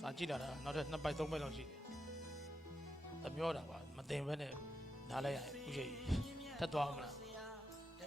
စာကြည့်လာတာနောက်ထပ်နှစ်ပိုက်သုံးပိုက်လောက်ရှိတယ်တမျောတာပါမတင်ဘဲနဲ့နားလိုက်ရရင်ဥရှိထက်သွားအောင်မလား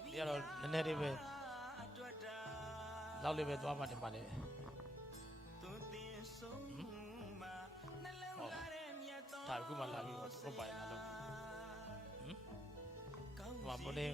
ဒီကတော့နည်းနည်းလေးပဲလောက်လေးပဲသွားမှတင်ပါလေဟမ်ဟောဒါကမှလာပြီးတော့ဟုတ်ပါရဲ့လားလို့ဟမ်ဟိုမနေ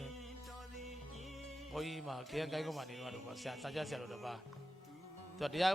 ဘိုးကြီးမှာကေရန်ကိုင်းကမှနေတော့တော့ဆရာစာကြဆရာတော်တော့ပါသူတရား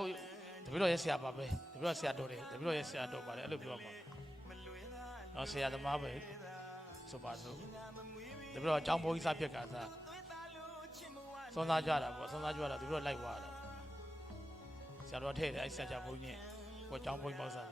တပည့်တော်ရဲ့ဆရာပါပဲ တပည့်တော်ဆရာတော်တယ်တပည့်တော်ရဲ့ဆရာတော်ပါတယ်အဲ့လိုပြောပါတော့ဆရာသမားပဲဆိုပါစို့တပည့်တော်အကြောင်းဘိုးကြီးစားပြက်ကစားစွန်သားကြတာပေါ့စွန်သားကြတာတပည့်တော်လိုက်သွားတာဆရာတော်ထဲ့တယ်အဲ့ဆရာကြဘိုးကြီးနဲ့ကိုအကြောင်းဘိုးကြီးပေါ့စား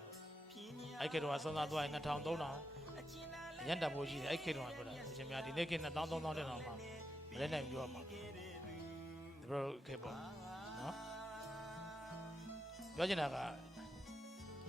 အဲ့ကေတော်ကစွန်သားသွားရင်2000 3000အရန်တဘိုးကြီးအဲ့ကေတော်ကပြောတာအရှင်များဒီနေ့ကေ2000 3000တဲ့တော့မှမလဲနိုင်ပြောမှာတပည့်တော်ခေပေါ့နော်ပြောချင်တာက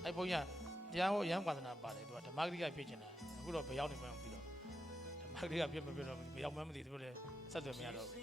အဲ့ဘုန်းကြီးကတရားဟောရဟန်းသာသနာပါတယ်သူကဓမ္မဂရိကဖြစ်ချင်တာအခုတော့ဘယ်ရောက်နေမှန်းမသိတော့ဓမ္မဂရိကပြတ်မပြတ်တော့ဘယ်ရောက်မှန်းမသိသူတို့လည်းဆက်သွယ်မရတော့ဘူး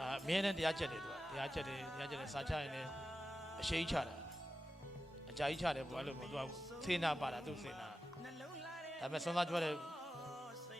အာအမြဲတမ်းတရားချက်တယ်သူကတရားချက်တယ်တရားချက်တယ်စာချရင်လည်းအရှိန်ချတာအကြာကြီးချတယ်ပေါ့အဲ့လိုမျိုးသူကစေနာပါတာသူစေနာဒါပေမဲ့ဆွမ်းသားကြွတဲ့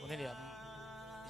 ဘုန်းကြီးတွေက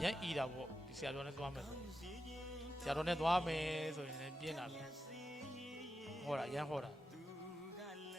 ရမ်းဤတာပေါ့ဒီဆရာတော်နဲ့သွားမယ်ဆိုရင်ဆရာတော်နဲ့သွားမယ်ဆိုရင်လည်းပြင်းတာပဲဟောတာအရန်ဟောတာ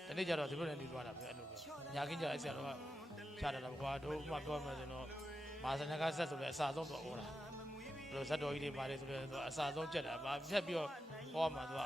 ဒီနေ့ကျတော့ဒီလိုနဲ့နေသွားတာပဲအဲ့လိုပဲညာခင်းကျအဲ့ဆရာတော်ကခြားတာတော့ကွာတို့ဥပမာပြောမှဆိုတော့မာဇနကဆက်ဆိုလဲအစာဆုံးတော့ဟောတာဘယ်လိုဇတ်တော်ကြီးတွေပါတယ်ဆိုလဲသူအစာဆုံးကြက်တာဗာဖြတ်ပြီးတော့ဟောမှာသူက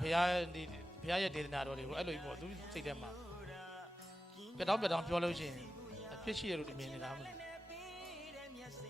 ဖခင်ဒီဖခင်ရဲ့ဒေသနာတော်တွေကိုအဲ့လိုပေါ့သူစိတ်ထဲမှာပြတောင်းပြတောင်းပြောလို့ရှိရင်အဖြစ်ရှိရလို့ဒီမြင်နေတာမဟုတ်ဘူး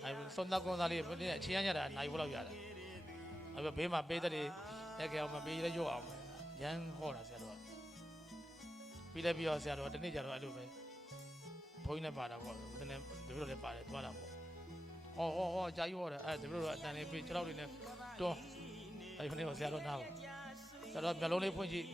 အဲ့ဆုံးသက်ကွန်သားလေးဘယ်နဲ့အခြေရရတာနိုင်ဖို့လောက်ရတာအဲ့ဘေးမှာပေးတဲ့တွေတက်ကြအောင်မပေးရရွတ်အောင်ရန်ဟောတာဆရာတော် ပြီးလည်းပြီးတော့ဆရာတော်တနေ့ကျတော့အဲ့လိုပဲဘုန်းကြီးနဲ့ပါတာပေါ့ဒီနေ့ဒီလိုလည်းပါတယ်သွားတာပေါ့ဟောဟောဟောကြာကြီးဟောတယ်အဲ့ဒီလိုတော့အတန်လေးပြီးခြေထောက်လေးနဲ့တွန်းအဲ့ဒီနေ့ဆရာတော်နားပါဆရာတော်မျက်လုံးလေးဖွင့်ကြည့်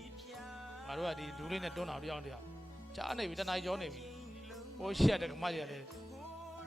ငါတို့ကဒီဒူးလေးနဲ့တွန်းအောင်တရားတရားကြားနေပြီတနားကြောနေပြီဟိုရှက်တဲ့ကမကြီးရတယ်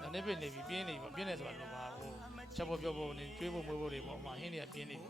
နည်းနည်းပြနေပြီပြင်းနေပြီပြင်းနေဆိုတာလို့ပါဟိုချက်ဖို့ပြောဖို့နေကျွေးဖို့မွေးဖို့တွေပေါ့အမဟင်းတွေကပြင်းနေပြီ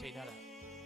ချိန်ထားတာ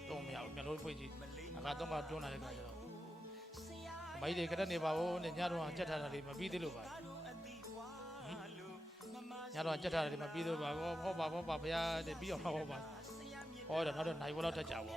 တော့မရဘူးမျက်လုံးဖွင့်ကြည့်အခါတော့မှတွန်းလာတဲ့ခါကျတော့ မိုက်တွေကရက်နေပါဦးနဲ့ညတော့ကြက်ထားတာလေးမပြီးသေးလို့ပါဟင်ညတော့ကြက်ထားတာလေးမပြီးသေးလို့ပါဟောဟောပါဟောပါဘုရားတဲ့ပြီးတော့ဟောပါဟောတော့နောက်တော့နိုင်ဘလောက်ထက်ကြပါ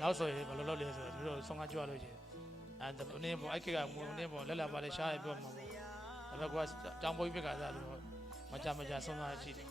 နောက်ဆိုရင်ဘယ်လိုလုပ်လဲဆိုတော့ဒီလိုဆောင်းကားကြွလို့ချင်းအဲနင်းပေါ်အိုက်ကမွန်နင်းပေါ်လက်လာပါလေရှားရပြောမှာပေါ့ဒါပေမဲ့ကတောင်ပေါ်ပြက်ကစားဆိုတော့မကြမကြဆောင်းကားရှိတယ်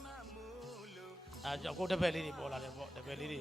အဲကြောင့်ကိုယ်တစ်ဖက်လေးတွေပေါ်လာတယ်ပေါ့တစ်ဖက်လေးတွေ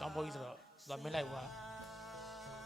တောင်းပေါ်ကြီးဆိုတော့သူကမင်းလိုက်သွား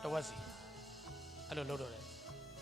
တဝက်စီ အဲ့လိုလုပ်တော့တယ်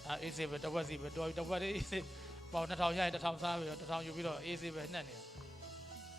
အဲအေးစေးပဲတဝက်စီပဲတော်ပြီတဝက်လေးအေးစေးပေါင်2000ရရင်1000စားပြီးတော့1000ယူပြီးတော့အေးစေးပဲနှက်နေတာ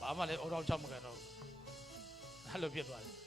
ဘာမှလည်းအော်တော့ချောက်မကန်တော့ဘူးအဲ့လိုဖြစ်သွားတယ်